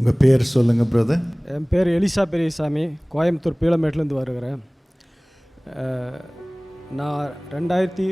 உங்கள் பேர் சொல்லுங்கள் பிரதர் என் பேர் எலிசா பெரியசாமி. கோயம்புத்தூர் பீளமேட்லேருந்து வருகிறேன். நான் ரெண்டாயிரத்தி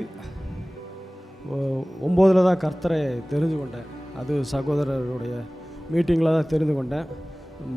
ஒம்போதில் தான் கர்த்தரை தெரிந்து கொண்டேன். அது சகோதரருடைய மீட்டிங்கில் தான் தெரிந்து கொண்டேன்.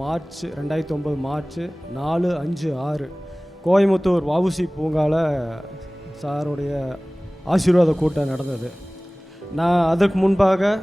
மார்ச் ரெண்டாயிரத்தி ஒம்பது மார்ச் நாலு அஞ்சு ஆறு. கோயம்புத்தூர் வவுசி பூங்காவில் சாருடைய ஆசீர்வாத கூட்டம் நடந்தது. நான் அதற்கு முன்பாக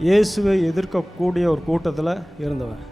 இயேசுவை எதிர்க்கக்கூடிய ஒரு கூட்டத்தில் இருந்தவன்.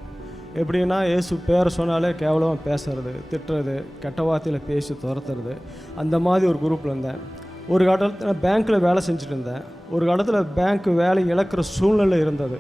எப்படின்னா இயேசு பேரை சொன்னாலே கேவலமாக பேசுறது திட்டுறது கெட்ட வார்த்தையில் பேசி துரத்துறது அந்த மாதிரி ஒரு குரூப்பில் இருந்தேன். ஒரு காலத்தில் பேங்க்கில் வேலை செஞ்சுட்டு இருந்தேன். ஒரு காலத்தில் பேங்க் வேலை இழக்கிற சூழ்நிலை இருந்தது.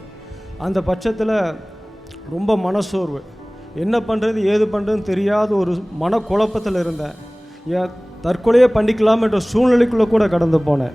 அந்த பட்சத்தில் ரொம்ப மனசோர்வு. என்ன பண்ணுறது ஏது பண்ணுறதுன்னு தெரியாத ஒரு மனக்குழப்பத்தில் இருந்தேன். ஏன் தற்கொலையே பண்ணிக்கலாம்ன்ற சூழ்நிலைக்குள்ளே கூட கடந்து போனேன்.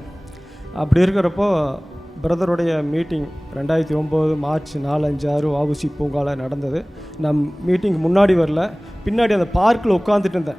அப்படி இருக்கிறப்போ பிரதருடைய மீட்டிங் ரெண்டாயிரத்தி ஒம்பது மார்ச் நாலஞ்சு ஆறு வாபுசி பூங்காவில் நடந்தது. நான் மீட்டிங் முன்னாடி வரல. பின்னாடி அந்த பார்க்கில் உட்காந்துட்டு இருந்தேன்.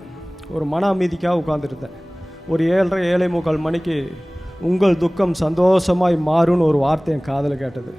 ஒரு மன அமைதிக்காக உட்காந்துட்டு இருந்தேன். ஒரு ஏழரை ஏழை முக்கால் மணிக்கு உங்கள் துக்கம் சந்தோஷமாய் மாறும்னு ஒரு வார்த்தை என் காதில் கேட்டது.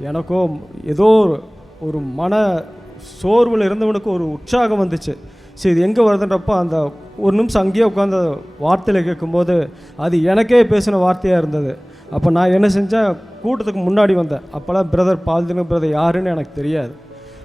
எனக்கோ ஏதோ ஒரு- ஒரு மன சோர்வில் இருந்தவனுக்கு ஒரு உற்சாகம் வந்துச்சு. சரி இது எங்கே வருதுன்றப்போ அந்த ஒரு நிமிஷம் அங்கேயே உட்காந்து வார்த்தையில் கேட்கும்போது அது எனக்கே பேசின வார்த்தையாக இருந்தது. அப்போ நான் என்ன செஞ்சேன்? கூட்டத்துக்கு முன்னாடி வந்தேன். அப்போல்லாம் பிரதர் பால்தின பிரதர் யாருன்னு எனக்கு தெரியாது.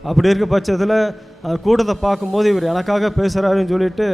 அப்படி இருக்க பட்சத்தில் அந்த கூட்டத்தை பார்க்கும்போது இவர் எனக்காக பேசுகிறாருன்னு சொல்லிட்டு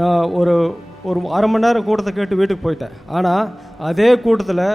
நான் ஒரு ஒரு அரை மணி நேரம் கூட்டத்தை கேட்டு வீட்டுக்கு போயிட்டேன். ஆனால் அதே கூட்டத்தில்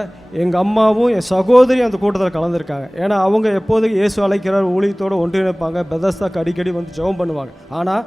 எங்கள் அம்மாவும் என் சகோதரியும் அந்த கூட்டத்தில் கலந்துருக்காங்க. ஏன்னா அவங்க எப்போதும் இயேசு அழைக்கிறார் ஊழியத்தோடு ஒன்றிணைப்பாங்க பெதஸ்தாக்கு அடிக்கடி வந்து ஜெபம் பண்ணுவாங்க. ஆனால்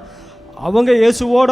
அவங்க இயேசுவோட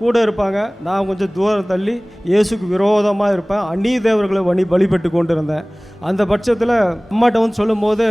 கூட இருப்பாங்க. நான் கொஞ்சம் தூரம் தள்ளி இயேசுக்கு விரோதமாக இருப்பேன். அந்நிய தேவர்களை வழி வழிபட்டு கொண்டு இருந்தேன் அந்த பட்சத்தில் அம்மாட்ட வந்து சொல்லும்போது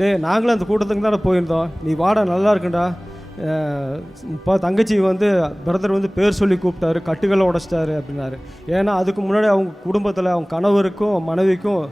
டேய் நாங்களும் அந்த கூட்டத்துக்கு தானே போயிருந்தோம். நீ வாடா நல்லா இருக்குண்டா இப்போ தங்கச்சி வந்து பிரதர் வந்து பேர் சொல்லி கூப்பிட்டாரு. கட்டுகளை உடைச்சிட்டாரு அப்படின்னாரு. ஏன்னா அதுக்கு முன்னாடி அவங்க குடும்பத்தில் அவங்க கணவருக்கும் மனைவிக்கும்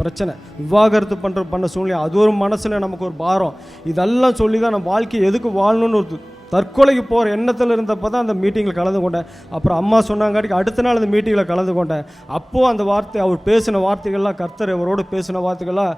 பிரச்சனை. விவாகரத்து பண்ணுற பண்ண சூழ்நிலை அது ஒரு மனசில் நமக்கு ஒரு பாரம். இதெல்லாம் சொல்லி தான் நம்ம வாழ்க்கையை எதுக்கு வாழணும்னு ஒரு தற்கொலைக்கு போகிற எண்ணத்தில் இருந்தப்போ தான் அந்த மீட்டிங்கில் கலந்து கொண்டேன். அப்புறம் அம்மா சொன்னாங்காட்டிக்கு அடுத்த நாள் அந்த மீட்டிங்கில் கலந்து கொண்டேன். அப்போது அந்த வார்த்தை அவர் பேசின வார்த்தைகள்லாம் கர்த்தர் அவரோடு பேசின வார்த்தைகள்லாம்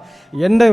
என்னை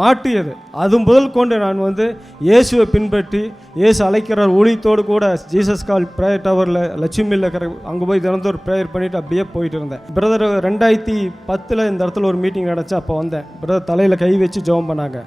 மாட்டியது அது முதல் கொண்டு நான் வந்து இயேசுவை பின்பற்றி இயேசு அழைக்கிற ஊழியத்தோடு கூட ஜீசஸ் கால் ப்ரேயர் டவரில் லட்சுமியில் இருக்கிற அங்கே போய் தினந்தோறும் ப்ரேயர் பண்ணிவிட்டு அப்படியே போயிட்டு இருந்தேன். பிரதர் ரெண்டாயிரத்தி பத்தில் இந்த இடத்துல ஒரு மீட்டிங் நடந்துச்சு அப்போ வந்தேன். பிரதர் தலையில் கை வச்சு ஜெபம் பண்ணாங்க.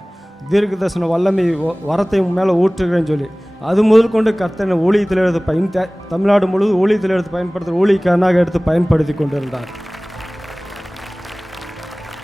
தீர்க்க தரிசன வல்லமை வரத்தை உன் மேலே ஊற்றுகிறேன்னு சொல்லி. அது முதல் கொண்டு கர்த்தனை ஊழியத்தில் எடுத்து பயன் தமிழ்நாடு முழுவதும் ஊழியத்தில் எடுத்து பயன்படுத்துகிற ஊழியக்காரனாக எடுத்து பயன்படுத்தி கொண்டிருந்தார்.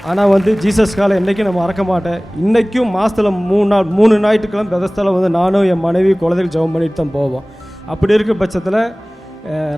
ஆனால் வந்து ஜீசஸ் காலை என்றைக்கும் நான் மறக்க மாட்டேன். இன்றைக்கும் மாதத்தில் மூணு நாள் மூணு ஞாயிற்றுக்கிழமை பெதஸ்தால வந்து நானும் என் மனைவி குழந்தைகள் ஜெபம் பண்ணிட்டு தான் போவோம். அப்படி இருக்க பட்சத்தில்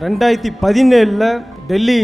ரெண்டாயிரத்தி பதினேழில் டெல்லி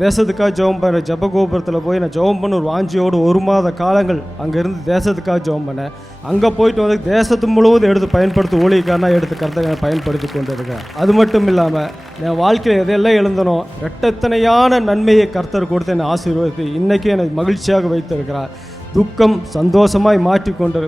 தேசத்துக்காக ஜெபம் பண்ணுற ஜபகோபுரத்தில் போய் நான் ஜெபம் பண்ண ஒரு வாஞ்சியோடு ஒரு மாத காலங்கள் அங்கேருந்து தேசத்துக்காக ஜெபம் பண்ணேன். அங்கே போயிட்டு வந்து தேசத்து முழுவதும் எடுத்து பயன்படுத்தி ஊழியக்காரனாக எடுத்து கருத்தை பயன்படுத்தி கொண்டு இருக்கேன் அது மட்டும் இல்லாமல் என் வாழ்க்கையில் எதையெல்லாம் எழுந்தனோ ரெட்டத்தனையான நன்மையை கர்த்தர் கொடுத்து என்னை ஆசீர்வதித்து இன்றைக்கி எனக்கு மகிழ்ச்சியாக வைத்திருக்கிறார். துக்கம் சந்தோஷமாய் மாற்றி கொண்டு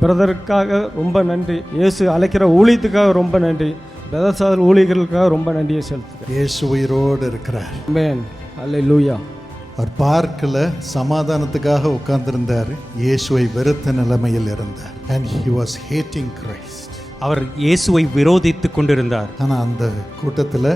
பிரதருக்காக ரொம்ப நன்றி இயேசு அழைக்கிற ஊழியத்துக்காக ரொம்ப நன்றி. பிரதர் ஊழியர்களுக்காக ரொம்ப நன்றியை செலுத்துகிறேன். இயேசு உயிரோடு இருக்கிறார். மேன் அல்ல லூயா அவர் பார்க்கில் சமாதானத்துக்காக உட்கார்ந்திருந்தார். இயேசுவை வெறுத்த நிலைமையில் இருந்தார். And he was hating Christ அவர் இயேசுவை விரோதித்துக் கொண்டிருந்தார். ஆனால் அந்த கூட்டத்தில்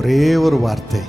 ஒரே ஒரு வார்த்தை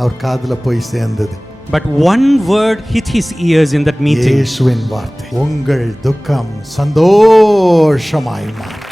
அவர் காதில் போய் சேர்ந்தது. But one word hit his ears in that meeting. இயேசுவின் வார்த்தை உங்கள் துக்கம் சந்தோஷமாய் மாறும்.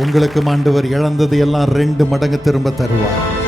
உங்களுக்கு ஆண்டவர் இழந்தது எல்லாம் ரெண்டு மடங்கு திரும்ப தருவார்.